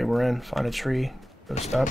Okay, we're in. Find a tree. Post up.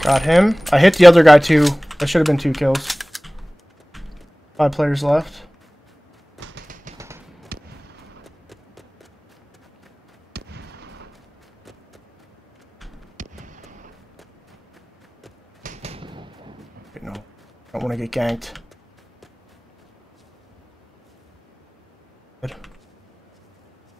Got him. I hit the other guy too. That should have been two kills. Five players left. Okay, no. Don't want to get ganked.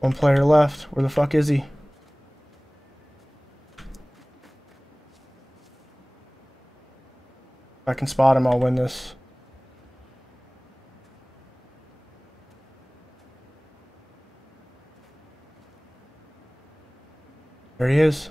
One player left. Where the fuck is he? If I can spot him, I'll win this. There he is.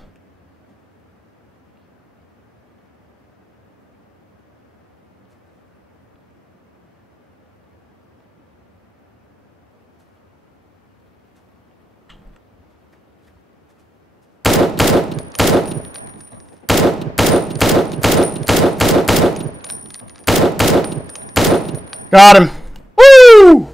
Got him. Woo!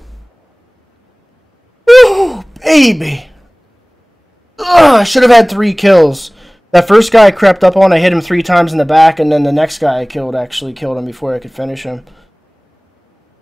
Woo! Baby! Ugh, I should have had three kills. That first guy I crept up on, I hit him three times in the back, and then the next guy I killed actually killed him before I could finish him.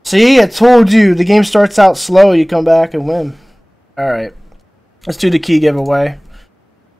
See, I told you, the game starts out slow, you come back and win. Alright. Let's do the key giveaway.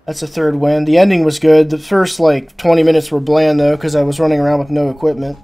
That's the third win. The ending was good. The first, like, 20 minutes were bland, though, because I was running around with no equipment.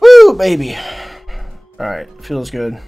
Woo, baby. Alright, feels good.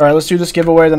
Alright, let's do this giveaway. Then